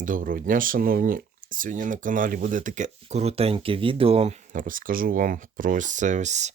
Доброго дня, шановні. Сьогодні на каналі буде таке коротеньке відео. Розкажу вам про ось це ось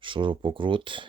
шуропокрут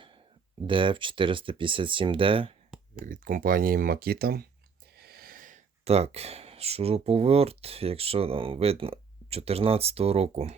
DF457D від компанії Makita. Так, шуруповерт, якщо там видно, 2014 року.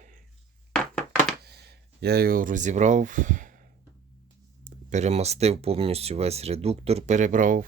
Я його розібрав, перемастив повністю весь редуктор, перебрав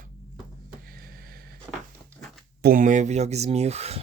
помив як зміг.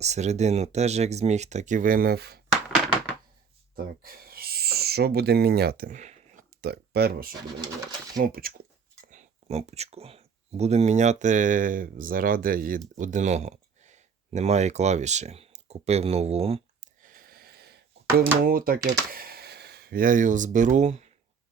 Середину теж як зміг, так і вимив. Так, що будемо міняти? Так, перше, що будемо міняти? Кнопочку. Кнопочку. Буду міняти заради одного. Немає клавіші. Купив нову. Купив нову, так як я його зберу,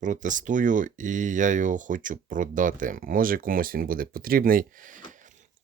протестую і я його хочу продати. Може комусь він буде потрібний.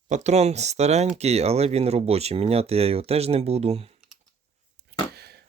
Патрон старенький, але він робочий. Міняти я його теж не буду.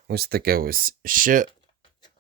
Ось таке ось. Ще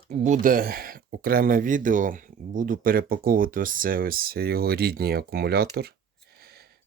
буде окреме відео. Буду перепаковувати ось це ось його рідний акумулятор.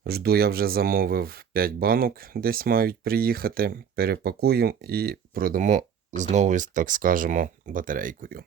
Жду, я вже замовив 5 банок, десь мають приїхати. Перепакуємо і продамо знову, так скажемо, батарейкою.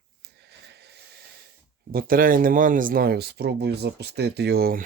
Батареї нема, не знаю. Спробую запустити його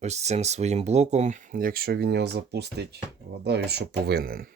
ось цим своїм блоком, якщо він його запустить. Гадаю, що повинен.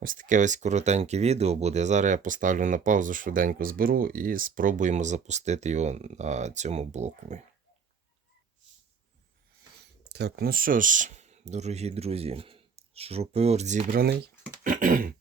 Ось таке ось коротеньке відео буде. Зараз я поставлю на паузу, швиденько зберу і спробуємо запустити його на цьому блоку. Так, ну що ж, дорогі друзі, шуруповерт зібраний.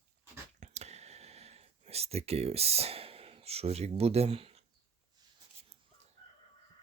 ось такий ось шурік буде.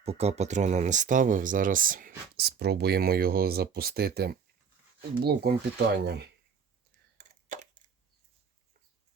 Поки патрона не ставив, зараз спробуємо його запустити блоком питання.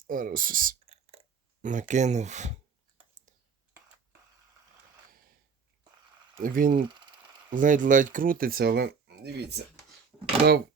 Зараз ось накинув. Він ледь-ледь крутиться, але дивіться, дав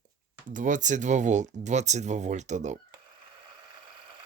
22 вольт, 22 вольта дав.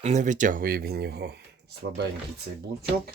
Не витягує він його. Слабенький цей блочок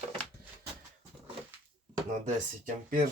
на 10 ампер.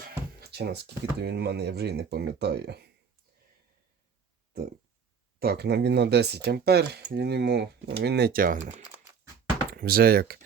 Чи на скільки то він в мене, я вже і не пам'ятаю. Так, він на 10 ампер, він йому ну, він не тягне. Вже як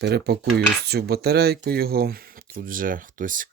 перепакую ось цю батарейку його, тут вже хтось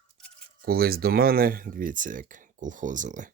колись до мене, дивіться, як колхозили.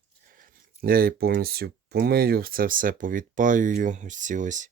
Я її повністю помию, це все повідпаюю, ось ці ось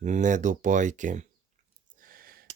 недопайки.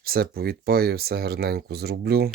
Все повідпаю, все гарненько зроблю.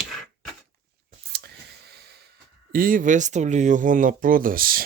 І виставлю його на продаж.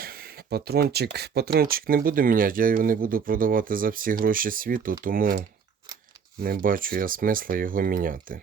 Патрончик, патрончик не буду міняти, я його не буду продавати за всі гроші світу, тому не бачу я смисла його міняти.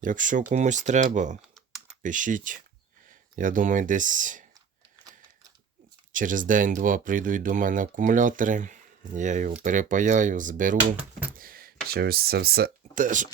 Якщо комусь треба, пишіть. Я думаю, десь через день-два прийдуть до мене акумулятори. Я його перепаяю, зберу. Ще ось це все теж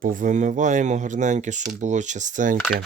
повимиваємо гарненьке, щоб було чистеньке.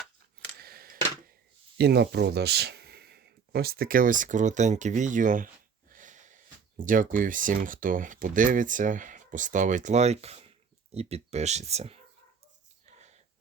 І на продаж. Ось таке ось коротеньке відео. Дякую всім, хто подивиться, поставить лайк і підпишеться.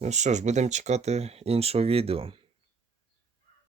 Ну що ж, будемо чекати іншого відео.